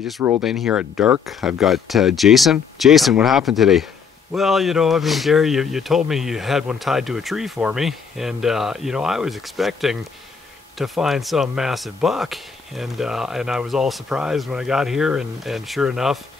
just rolled in here at dark. I've got uh, Jason. Jason, what happened today? Well, you know, I mean, Gary, you, you told me you had one tied to a tree for me, and uh, you know, I was expecting to find some massive buck, and uh, and I was all surprised when I got here, and and sure enough,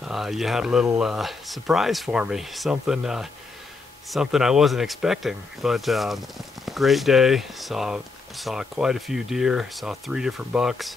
uh, you had a little uh, surprise for me, something uh, something I wasn't expecting. But um, great day, saw saw quite a few deer, saw three different bucks,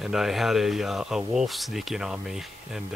and I had a uh, a wolf sneaking on me, and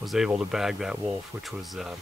was able to bag that wolf, which was uh,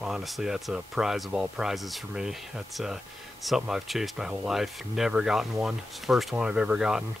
honestly that's a prize of all prizes for me. That's uh, something I've chased my whole life. Never gotten one. It's the first one I've ever gotten,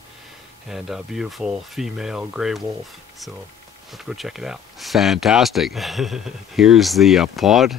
and a beautiful female gray wolf. So let's go check it out. Fantastic. Here's the uh, pod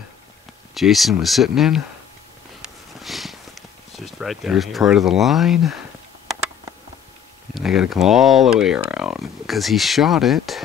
Jason was sitting in. It's just right there. Here's here. part of the line. And I gotta come all the way around because he shot it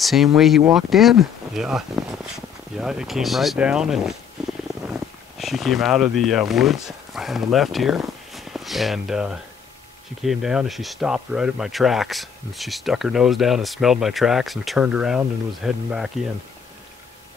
same way he walked in. Yeah, yeah, it came right down and she came out of the uh, woods on the left here and uh, she came down and she stopped right at my tracks and she stuck her nose down and smelled my tracks and turned around and was heading back in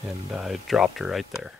and I dropped her right there.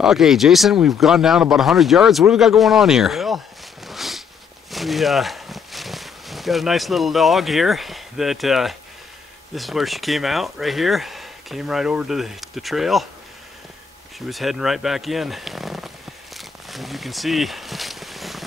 Okay, Jason, we've gone down about 100 yards. What do we got going on here? Well, we uh, got a nice little dog here that uh, this is where she came out, right here. Came right over to the, the trail. She was heading right back in. As you can see,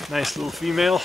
nice little female.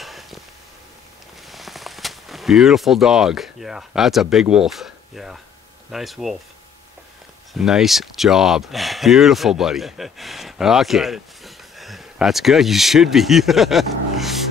Beautiful dog. Yeah. That's a big wolf. Yeah, nice wolf. Nice job. Beautiful, buddy. Okay. That's good. You should be.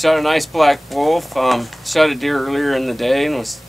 Shot a nice black wolf. Um, shot a deer earlier in the day and was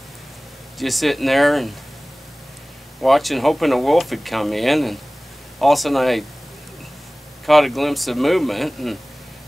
just sitting there and watching, hoping a wolf would come in. And all of a sudden I caught a glimpse of movement and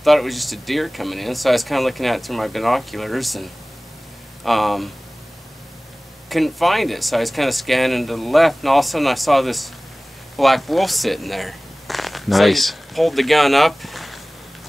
thought it was just a deer coming in. So I was kind of looking at it through my binoculars and um, couldn't find it. So I was kind of scanning to the left and all of a sudden I saw this black wolf sitting there. So I nice. just pulled the gun up,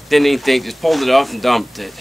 didn't even think, just pulled it off and dumped it.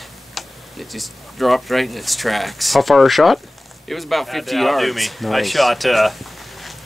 It just dropped right in its tracks. How far a shot? It was about 50 to outdo yards. me. I Nice. shot uh,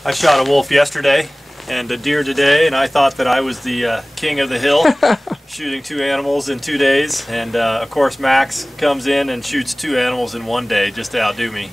I shot a wolf yesterday and a deer today, and I thought that I was the uh, king of the hill, shooting two animals in two days. And uh, of course, Max comes in and shoots two animals in one day just to outdo me.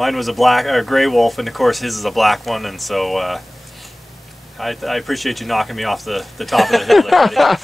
Mine was a black or a gray wolf, and of course his is a black one. And so uh, I, I appreciate you knocking me off the, the top of the hill there.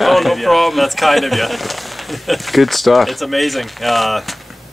Oh, no you. problem. That's kind of you. Good stuff. It's amazing. Uh,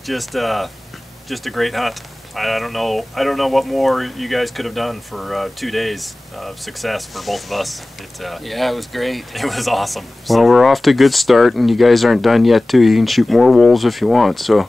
just uh, just a great hunt. I, I don't know. I don't know what more you guys could have done for uh, two days of success for both of us. It uh, Yeah, it was great. it was awesome. Well, we're off to a good start, and you guys aren't done yet, too. You can shoot more wolves if you want. So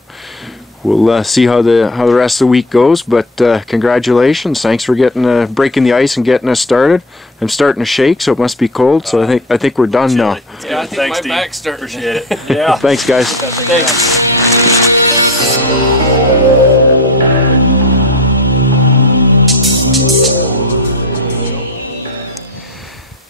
we'll uh, see how the how the rest of the week goes. But uh, congratulations! Thanks for getting uh, breaking the ice and getting us started. I'm starting to shake, so it must be cold. So I think I think we're done now. Chilly. It's Yeah, I think Thanks, my Steve. back's starting. Appreciate it. Yeah. Thanks, guys. Thanks.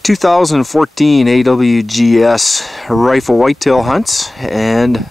2014 AWGS rifle whitetail hunts, and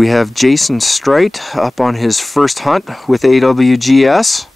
we have Jason Strite up on his first hunt with AWGS,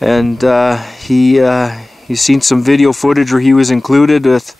and uh, he uh, he's seen some video footage where he was included with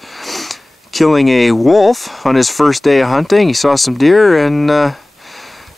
killing a wolf on his first day of hunting. He saw some deer, and uh,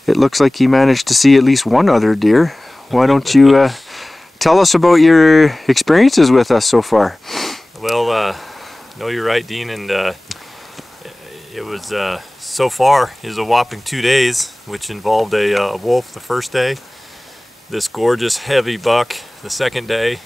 it looks like he managed to see at least one other deer. Why don't you uh, tell us about your experiences with us so far? Well, uh, no, you're right, Dean, and uh, it was uh, so far is a whopping two days, which involved a, uh, wolf the first day, this gorgeous heavy buck the second day.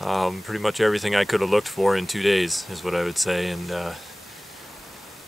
Um, pretty much everything I could have looked for in two days is what I would say, and uh,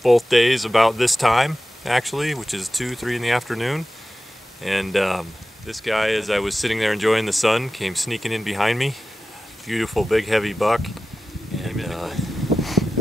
both days about this time actually, which is two, three in the afternoon, and um, this guy, as I was sitting there enjoying the sun, came sneaking in behind me. Beautiful, big, heavy buck. And uh,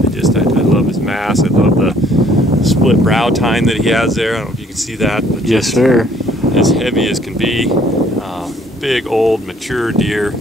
just, I, I love his mass. I love the split brow tine that he has there. I don't know if you can see that, but Yes, just sir. as heavy as can be. Uh, big, old, mature deer.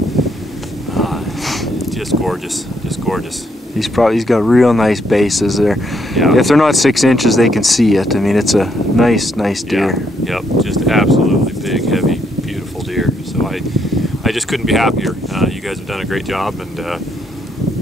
Uh, just gorgeous, just gorgeous. He's probably he's got real nice bases there. Yeah. If they're not six inches, they can see it. I mean, it's a nice, nice deer. Yeah. Yep. Just absolutely big, heavy, beautiful deer. So I, I just couldn't be happier. Uh, you guys have done a great job, and uh,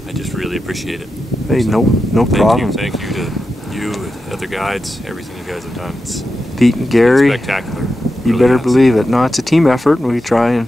I just really appreciate it. Hey, no, no Thank problem. you. Thank you to you, other guides, everything you guys have done. It's Pete and Gary, spectacular. you better has. believe it. No, it's a team effort, and we try and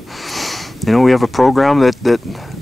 you know we have a program that that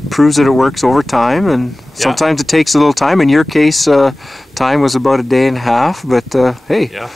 proves that it works over time, and sometimes it takes a little time. In your case, uh, time was about a day and a half, but uh, hey, Yeah.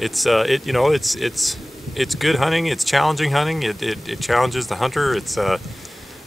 It's uh, it you know it's it's it's good hunting. It's challenging hunting. It it, it challenges the hunter. It's uh,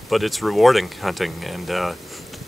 but it's rewarding hunting. And uh,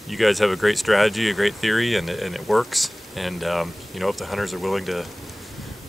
you guys have a great strategy, a great theory, and it, and it works. And um, you know if the hunters are willing to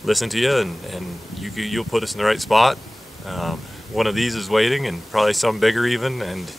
listen to you, and and you you'll put us in the right spot. Um, one of these is waiting, and probably some bigger even, and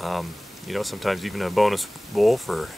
um, you know sometimes even a bonus wolf or.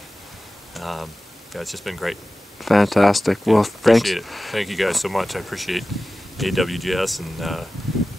Um, yeah, it's just been great. fantastic. Well, thanks. Appreciate it. Thank you guys so much. I appreciate AWGS and uh,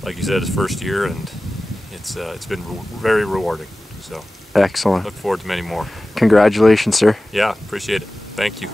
like you said, it's first year and it's uh, it's been re- very rewarding. So Excellent. look forward to many more. Congratulations, sir. Yeah, appreciate it. Thank you.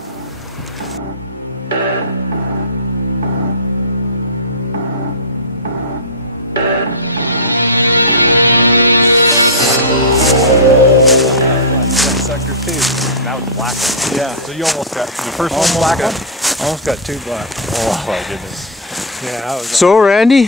Sector two. That was black. Yeah. So you almost got the first Almost one black got, one. almost got two black. Oh my goodness. Yeah, that was. So, Randy,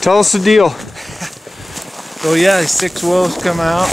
tell us the deal. So yeah, six wolves come out.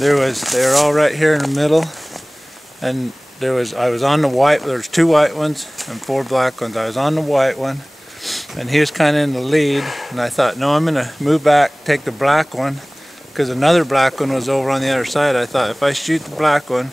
There was they were all right here in the middle, and there was I was on the white. There's two white ones and four black ones. I was on the white one, and he was kind of in the lead. And I thought, no, I'm gonna move back, take the black one, because another black one was over on the other side. I thought if I shoot the black one,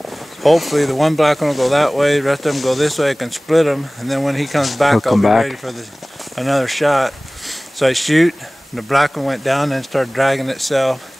hopefully the one black one will go that way, the rest of them go this way. I can split them, and then when he comes back, He'll I'll be back. ready for the another shot. So I shoot, the black one went down and started dragging itself.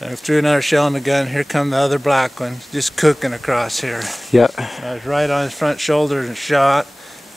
And I threw another shell in the gun. Here come the other black one, just cooking across here. Yeah. I was right on his front shoulder and shot.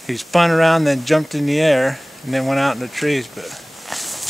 He spun around, then jumped in the air, and then went out in the trees. But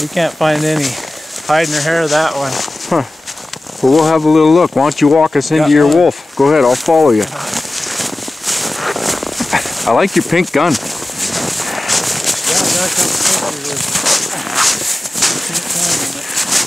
we can't find any hiding in the hair of that one. Huh. Well, we'll have a little look. Why don't you walk us into your wolf? Go ahead, I'll follow you. I like your pink gun.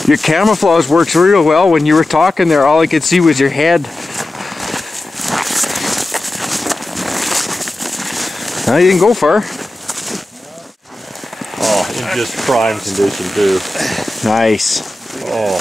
Your camouflage works real well. When you were talking there, all I could see was your head. No, you didn't go far. Oh, in just prime condition too. Nice. Oh,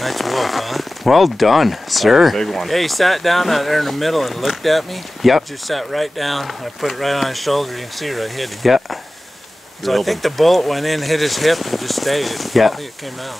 Nice wolf, huh? Well done, sir. big one. Yeah, he sat down out there in the middle and looked at me. Yep. Just sat right down. I put it right on his shoulder. You can see where I hit him. Yeah. So I think the bullet went in, hit his hip, and just stayed. Yeah. I think it came out.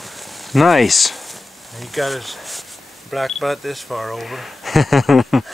Nice. And he got his black butt this far over.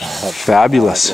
Uh, fabulous.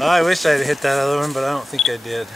Oh, I wish I'd hit that other one, but I don't think I did.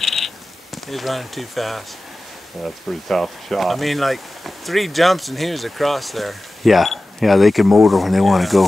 He was running too fast. That's pretty tough shot. I mean, like three jumps and he was across there. Yeah. Yeah, they can motor when they want to go.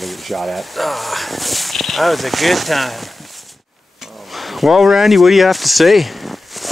get shot at. Ah, that was a good time. Well, Randy, what do you have to say?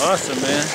Awesome, man.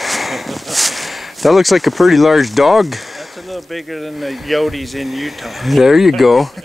That looks like a pretty large dog. That's a little bigger than the Yodis in Utah. There you go.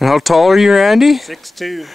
And how tall are you, Randy? Six two.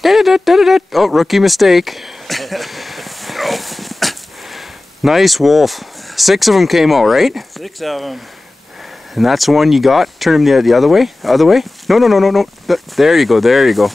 Da-da-da-da-da. Oh, rookie mistake. nice wolf. Six of them came out, right? Six of them. And that's the one you got. Turn him the, the other way. Other way. No, no, no, no, no. There you go. There you go.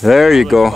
There you go.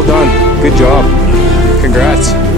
Well done. Good job. Congrats.